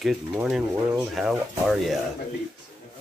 Good morning, world. How are ya?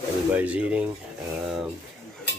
Everybody's eating. Um,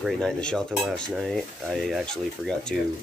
great night in the shelter last night. I actually forgot to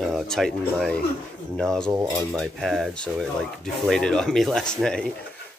uh, tighten my nozzle on my pad, so it like deflated on me last night.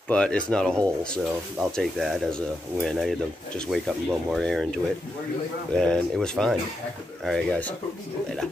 But it's not a hole, so I'll take that as a win. I had to just wake up and blow more air into it, and it was fine. All right, guys. Later.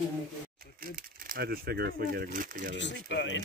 I just figure if we get a group together, and split them.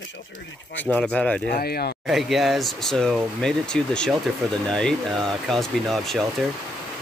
It's not a bad idea. I um, Hey guys, so made it to the shelter for the night, uh, Cosby Knob Shelter.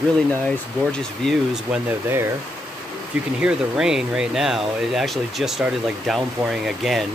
Really nice, gorgeous views when they're there. If you can hear the rain right now, it actually just started like downpouring again.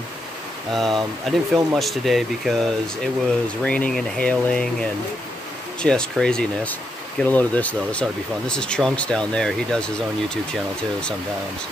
Um, I didn't film much today because it was raining and hailing and just craziness. Get a load of this though, this ought to be fun. This is Trunks down there. He does his own YouTube channel too sometimes.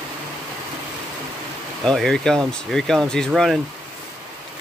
Oh, here he comes. Here he comes. He's running.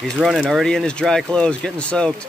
He's running, already in his dry clothes, getting soaked.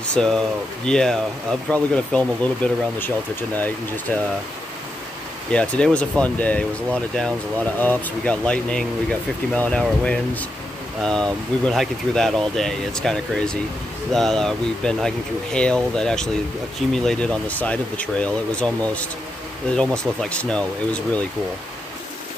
So, yeah, I'm probably going to film a little bit around the shelter tonight and just, uh, yeah, today was a fun day. It was a lot of downs, a lot of ups. We got lightning, we got 50 mile an hour winds. Um, we've been hiking through that all day. It's kind of crazy. Uh, we've been hiking through hail that actually accumulated on the side of the trail. It was almost, it almost looked like snow. It was really cool.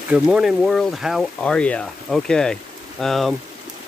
Good morning, world. How are ya? Okay. Um,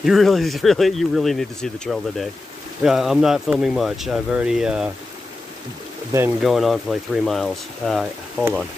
you really, really, you really need to see the trail today. Yeah, I'm not filming much. I've already uh, been going on for like three miles. Uh, hold on.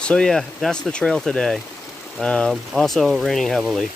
So yeah, that's the trail today. Um, also raining heavily.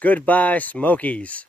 Goodbye, Smokies.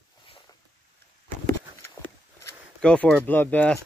Go for it, Bloodbath.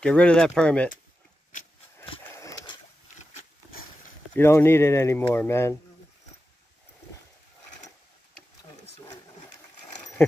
Get rid of that permit. You don't need it anymore, man.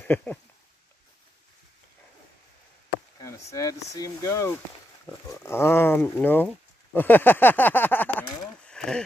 kind of sad to see him go. Um, no. Know? I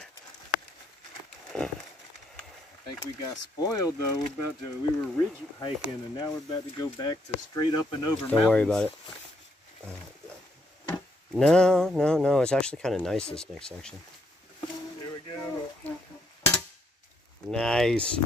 think we got spoiled though. We're about to. We were ridge hiking, and now we're about to go back to straight up and over. Don't worry about it. Uh, no, no, no. It's actually kind of nice, this next section. Here we go. Nice.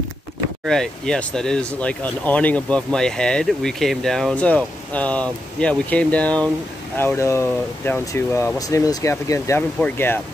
All right, yes, that is like an awning above my head. We came down. So, um, yeah, we came down out of, down to, uh, what's the name of this gap again? Davenport Gap.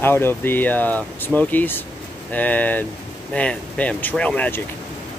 Out of the uh, Smokies. And man, bam, trail magic.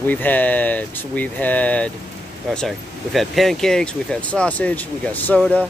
We've had, we've had, oh, sorry, we've had pancakes, we've had sausage, we got soda.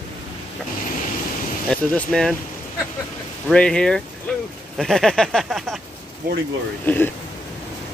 And so this man, right here, Hello. Morning glory.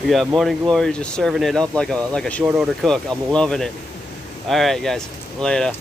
We got Morning Glory just serving it up like a like a short order cook. I'm loving it. All right, guys. Later.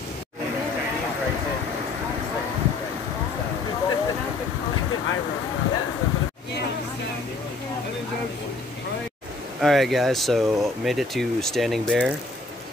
All right, guys. So made it to Standing Bear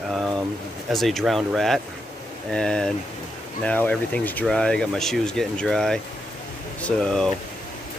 um, as a drowned rat, and now everything's dry. I got my shoes getting dry. So,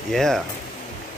yeah,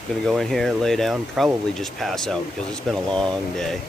gonna go in here, lay down, probably just pass out because it's been a long day.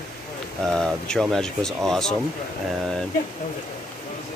Uh, the trail magic was awesome, and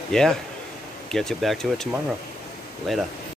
yeah, get to back to it tomorrow. Later.